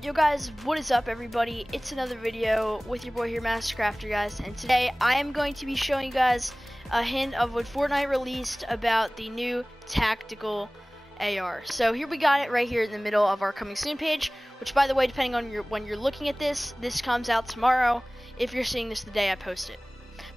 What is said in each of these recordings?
Yo guys, what is up everybody? It's another video with your boy here, Mastercrafter guys, and today I am going to be showing you guys a hint of what Fortnite released about the new tactical AR. So here we got it right here in the middle of our coming soon page, which by the way, depending on your when you're looking at this, this comes out tomorrow if you're seeing this the day I post it.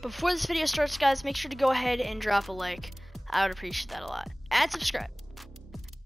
Before this video starts guys, make sure to go ahead and drop a like. I would appreciate that a lot. And subscribe.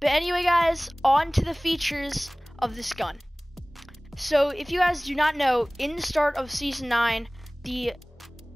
But anyway guys, on to the features of this gun. So if you guys do not know, in the start of Season 9, the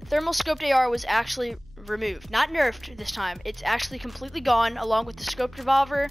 thermal scoped AR was actually removed. Not nerfed this time. It's actually completely gone, along with the scoped revolver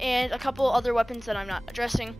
and a couple other weapons that I'm not addressing.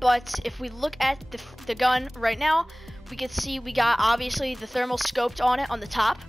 But if we look at the, the gun right now, we can see we got obviously the thermal scoped on it on the top,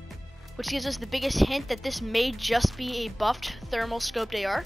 which gives us the biggest hint that this may just be a buffed thermal scoped AR.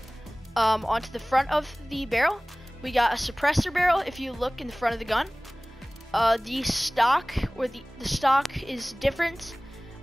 Um, onto the front of the barrel, we got a suppressor barrel if you look in the front of the gun. Uh, the stock, or the, the stock is different,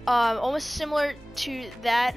um, almost similar to that.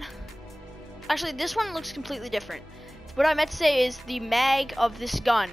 Actually, this one looks completely different. What I meant to say is the mag of this gun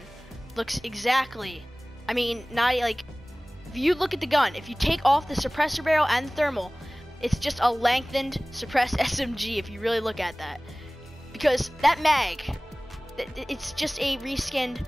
looks exactly, I mean, not like, if you look at the gun, if you take off the suppressor barrel and the thermal, it's just a lengthened suppressed SMG if you really look at that. Because that mag, it's just a reskinned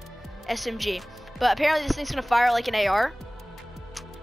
SMG. But apparently this thing's gonna fire like an AR.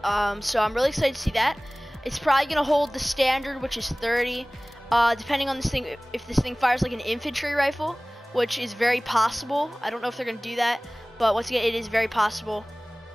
Um, so I'm really excited to see that. It's probably gonna hold the standard, which is 30. Uh, depending on this thing, if this thing fires like an infantry rifle, which is very possible. I don't know if they're gonna do that, but once again, it is very possible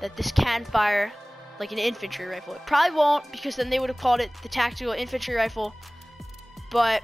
that this can fire like an infantry rifle. It probably won't because then they would have called it the tactical infantry rifle. But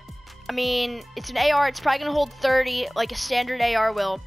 I mean, it's an AR. It's probably gonna hold 30 like a standard AR will.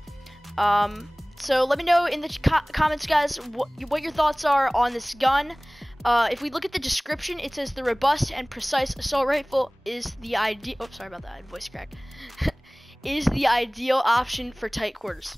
Um, so let me know in the co comments, guys, what, what, your thoughts are on this gun. Uh, if we look at the description, it says the robust and precise assault rifle is the ideal. Oh, sorry about that, voice crack. is the ideal option for tight quarters,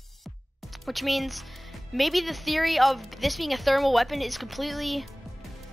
which means maybe the theory of this being a thermal weapon is completely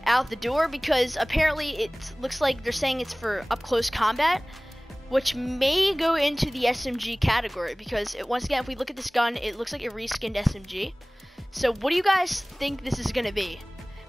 out the door because apparently it looks like they're saying it's for up close combat which may go into the SMG category because it, once again, if we look at this gun, it looks like a reskinned SMG. So what do you guys think this is going to be?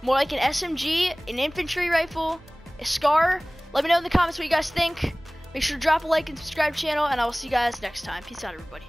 More like an SMG, an infantry rifle, a SCAR? Let me know in the comments what you guys think. Make sure to drop a like and subscribe channel, and I will see you guys next time. Peace out, everybody.